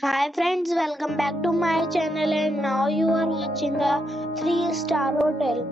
Hi friends, welcome back to my channel and now you are watching a 3 star hotel.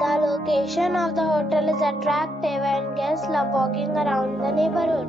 The location of the hotel is attractive and guests love walking around the neighborhood.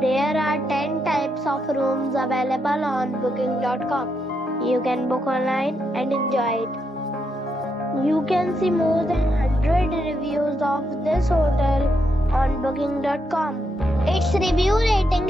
There are 10 types of rooms available on booking.com. You can book online and enjoy it. You can see more than 100 reviews of this hotel on booking.com. Its review rating is 8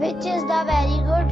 which is the very good.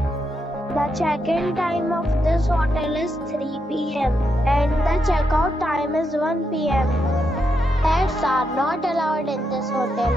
The check-in time of this hotel is 3 p.m. and the checkout time is 1 p.m. Pets are not allowed in this hotel.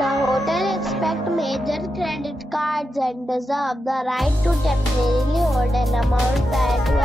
The hotel expects major credit cards and reserve the right to temporarily hold an amount prior to.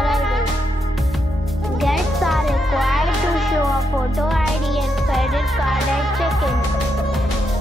Guests are required to show a photo ID and credit card at check-in.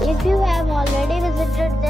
If you have already visited this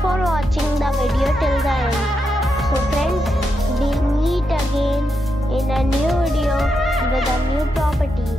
for watching the video till the end. So friends, we meet again in a new video with a new property.